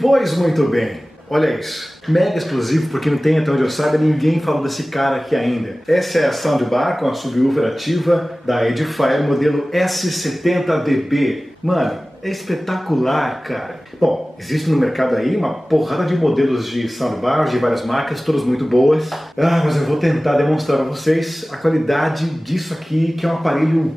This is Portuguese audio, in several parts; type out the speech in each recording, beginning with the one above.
Pois muito bem. Olha isso. Mega exclusivo, porque não tem, até onde eu saiba, ninguém falou desse cara aqui ainda. Essa é a soundbar com a subwoofer ativa da Edifier modelo S70DB. Mano, é espetacular, cara. Bom, existe no mercado aí uma porrada de modelos de soundbars de várias marcas, todas muito boas. Ah, mas eu vou tentar demonstrar para vocês a qualidade disso aqui, que é um aparelho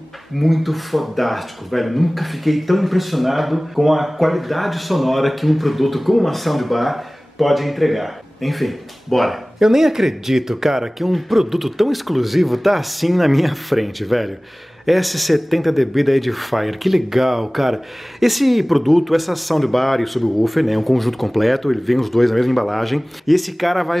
muito fodástico, velho. Nunca fiquei tão impressionado com a qualidade sonora que um produto como uma soundbar pode entregar. Enfim, bora. Eu nem acredito, cara, que um produto tão exclusivo tá assim na minha frente, velho. S70dB da Edifier, que legal, cara. Esse produto, essa soundbar e o subwoofer, né, é um conjunto completo, ele vem os dois na mesma embalagem, e esse cara vai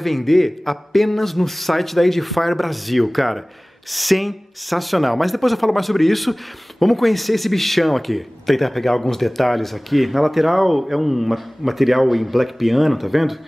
vender apenas no site da Edifier Brasil, cara sensacional. Mas depois eu falo mais sobre isso. Vamos conhecer esse bichão aqui. Tentar pegar alguns detalhes aqui. Na lateral é um material em black piano, tá vendo?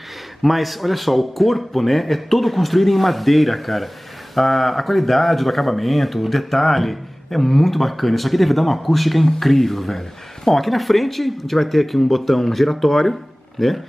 Mas olha só, o corpo, né, é todo construído em madeira, cara. A, a qualidade do acabamento, o detalhe é muito bacana. Isso aqui deve dar uma acústica incrível, velho. Bom, aqui na frente a gente vai ter aqui um botão giratório, né?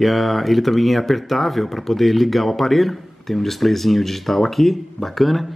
E a, ele também é apertável para poder ligar o aparelho. Tem um displayzinho digital aqui, bacana.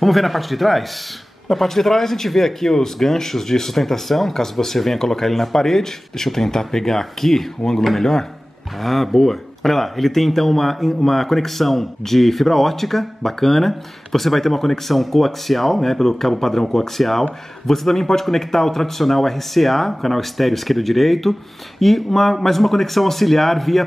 Vamos ver na parte de trás? Na parte de trás a gente vê aqui os ganchos de sustentação, caso você venha colocar ele na parede. Deixa eu tentar pegar aqui o ângulo melhor. Ah, boa. Olha lá, ele tem então uma, uma conexão de fibra ótica, bacana. Você vai ter uma conexão coaxial, né, pelo cabo padrão coaxial. Você também pode conectar o tradicional RCA, canal estéreo esquerdo e direito, e uma, mais uma conexão auxiliar via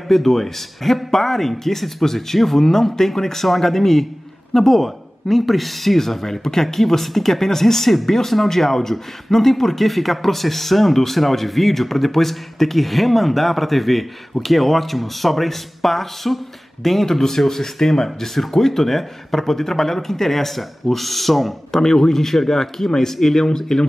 P2. Reparem que esse dispositivo não tem conexão HDMI. Na boa, nem precisa, velho, porque aqui você tem que apenas receber o sinal de áudio. Não tem por que ficar processando o sinal de vídeo para depois ter que remandar para a TV, o que é ótimo, sobra espaço dentro do seu sistema de circuito, né, para poder trabalhar o que interessa, o som. Tá meio ruim de enxergar aqui, mas ele é um, ele é um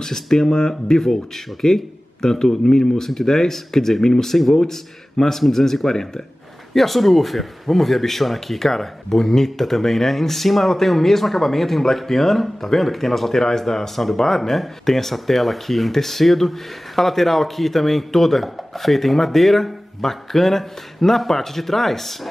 sistema bivolt, ok? Tanto mínimo 110, quer dizer, mínimo 100 volts, máximo 240. E a subwoofer? Vamos ver a bichona aqui, cara. Bonita também, né? Em cima ela tem o mesmo acabamento em black piano, tá vendo? Que tem nas laterais da soundbar, né? Tem essa tela aqui em tecido. A lateral aqui também toda feita em madeira, bacana. Na parte de trás,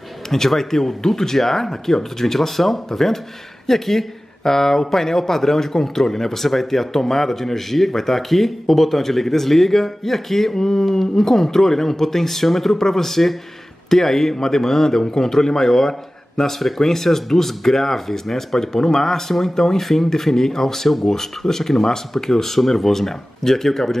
a gente vai ter o duto de ar, aqui ó, duto de ventilação, tá vendo? E aqui ah, o painel padrão de controle, né? Você vai ter a tomada de energia, que vai estar aqui, o botão de liga e desliga, e aqui um, um controle, né? um potenciômetro para você ter aí uma demanda, um controle maior nas frequências dos graves, né? Você pode pôr no máximo, então, enfim, definir ao seu gosto. Vou deixar aqui no máximo porque eu sou nervoso mesmo. E aqui o cabo de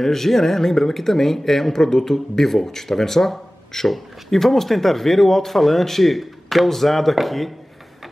energia, né? Lembrando que também é um produto bivolt, tá vendo só? Show. E vamos tentar ver o alto-falante que é usado aqui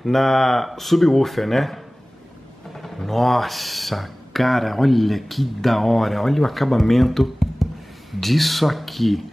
na subwoofer, né? Nossa, cara, olha que da hora. Olha o acabamento disso aqui.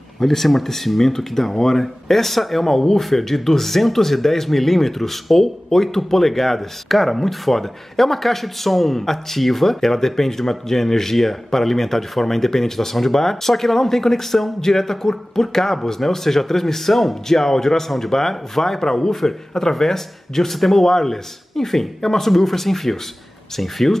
Olha esse amortecimento que da hora. Essa é uma woofer de 210mm ou 8 polegadas. Cara, muito foda. É uma caixa de som ativa, ela depende de, uma, de energia para alimentar de forma independente da soundbar, só que ela não tem conexão direta por, por cabos, né? Ou seja, a transmissão de áudio da soundbar vai para a woofer através de um sistema wireless. Enfim, é uma subwoofer sem fios. Sem fios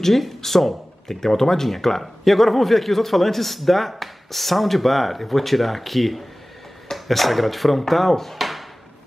de som. Tem que ter uma tomadinha, claro. E agora vamos ver aqui os alto-falantes da soundbar. Eu vou tirar aqui essa grade frontal.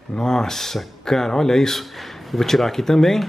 Nossa, cara, olha isso. Eu vou tirar aqui também.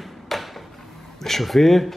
Deixa eu ver.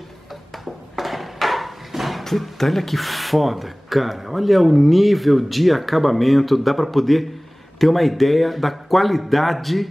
Puta, olha que foda, cara. Olha o nível de acabamento. Dá para poder ter uma ideia da qualidade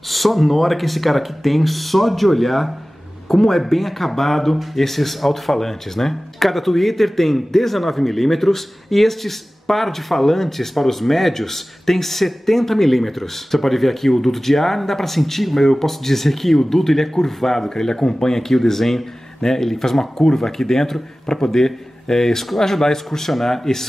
sonora que esse cara aqui tem só de olhar como é bem acabado esses alto-falantes, né? Cada tweeter tem 19 milímetros e estes par de falantes para os médios tem 70 milímetros. Você pode ver aqui o duto de ar, não dá para sentir, mas eu posso dizer que o duto ele é curvado, cara. ele acompanha aqui o desenho, né? ele faz uma curva aqui dentro para poder é, ajudar a excursionar esses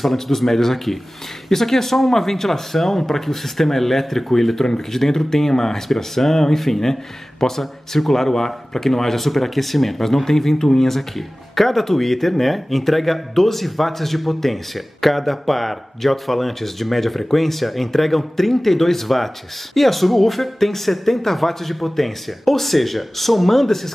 falantes dos médios aqui. Isso aqui é só uma ventilação para que o sistema elétrico e eletrônico aqui de dentro tenha uma respiração, enfim, né? Possa circular o ar para que não haja superaquecimento, mas não tem ventoinhas aqui. Cada tweeter né, entrega 12 watts de potência. Cada par de alto-falantes de média frequência entregam 32 watts. E a subwoofer tem 70 watts de potência. Ou seja, somando esses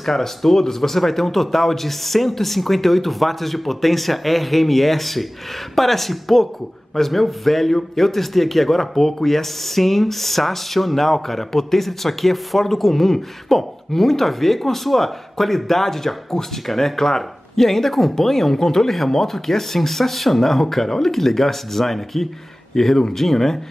caras todos, você vai ter um total de 158 watts de potência RMS. Parece pouco, Mas, meu velho, eu testei aqui agora há pouco e é sensacional, cara. A potência disso aqui é fora do comum. Bom, muito a ver com a sua qualidade de acústica, né? Claro. E ainda acompanha um controle remoto que é sensacional, cara. Olha que legal esse design aqui e redondinho, né?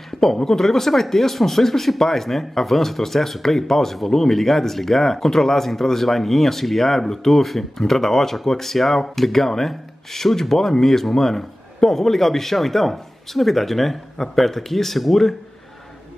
Bom, no controle você vai ter as funções principais, né? Avanço, retrocesso, play, pause, volume, ligar, desligar, controlar as entradas de line-in, auxiliar, Bluetooth, entrada ótica, coaxial. Legal, né? Show de bola mesmo, mano. Bom, vamos ligar o bichão então? Isso é novidade, né? Aperta aqui, segura,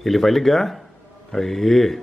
ele vai ligar. Aí.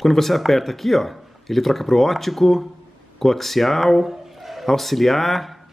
Quando você aperta aqui, ó, ele troca para o ótico, coaxial, auxiliar,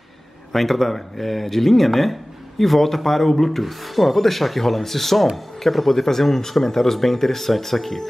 a entrada é, de linha, né? E volta para o Bluetooth. Bom, eu vou deixar aqui rolando esse som, que é para poder fazer uns comentários bem interessantes aqui.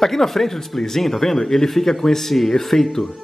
Aqui na frente do displayzinho, tá vendo? Ele fica com esse efeito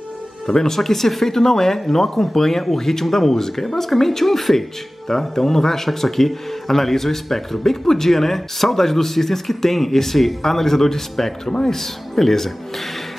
Tá vendo? Só que esse efeito não é, não acompanha o ritmo da música. É basicamente um enfeite, tá? Então não vai achar que isso aqui analisa o espectro. Bem que podia, né? Saudade dos systems que tem esse analisador de espectro, mas beleza.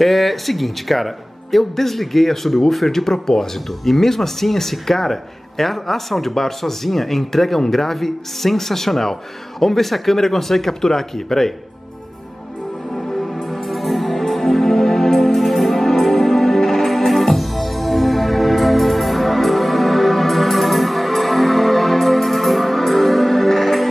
É seguinte, cara, eu desliguei a subwoofer de propósito e mesmo assim esse cara é a soundbar sozinha entrega um grave sensacional. Vamos ver se a câmera consegue capturar aqui. Peraí.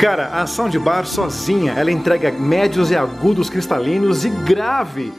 Cara, a soundbar sozinha, ela entrega médios e agudos cristalinos e grave,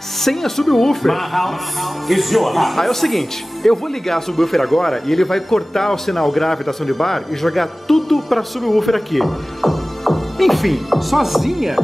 sem a subwoofer. Aí é o seguinte, eu vou ligar a subwoofer agora e ele vai cortar o sinal grave da soundbar e jogar tudo pra subwoofer aqui. Enfim, sozinha,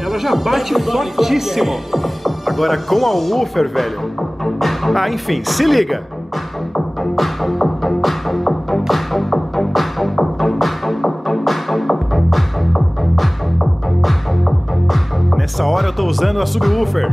ela já bate fortíssimo. Agora com a woofer, velho. Ah, enfim, se liga. Nessa hora eu tô usando a subwoofer.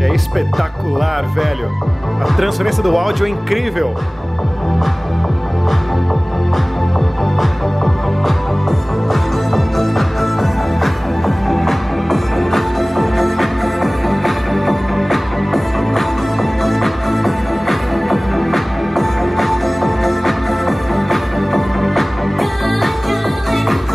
É espetacular, velho. A transferência do áudio é incrível.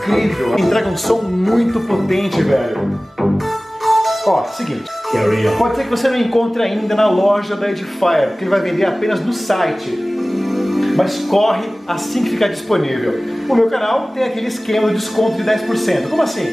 Incrível. Entrega um som muito potente, velho. Ó, seguinte. Pode ser que você não encontre ainda na loja da Edifier, porque ele vai vender apenas no site. Mas corre assim que ficar disponível. O meu canal tem aquele esquema de desconto de 10%. Como assim?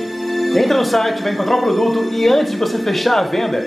Entra no site, vai encontrar o produto e antes de você fechar a venda,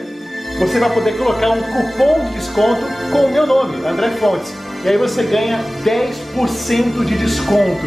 você vai poder colocar um cupom de desconto com o meu nome, André Fontes. E aí você ganha 10% de desconto.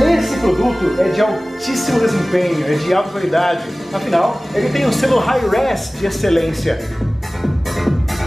Esse produto é de altíssimo desempenho, é de alta qualidade. Afinal, ele tem um selo High Res de excelência.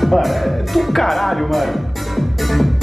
Mano, é do caralho, mano.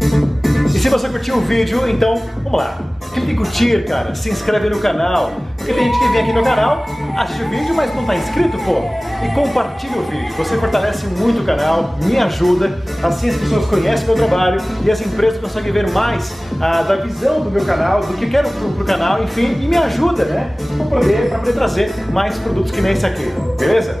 Se você curtiu o vídeo, então vamos lá. Clique em curtir, cara. Se inscreve no canal. Porque tem gente que vem aqui no canal, assiste o vídeo, mas não tá inscrito, pô. E compartilha o vídeo. Você fortalece muito o canal, me ajuda. Assim as pessoas conhecem meu trabalho e as empresas conseguem ver mais ah, da visão do meu canal, do que quero pro, pro canal, enfim, e me ajuda, né? Pra poder, pra poder trazer mais produtos que nem esse aqui. Beleza?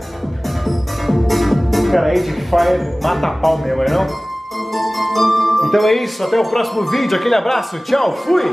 Cara, Edifier mata pau mesmo, não? Então é isso, até o próximo vídeo. Aquele abraço, tchau, fui!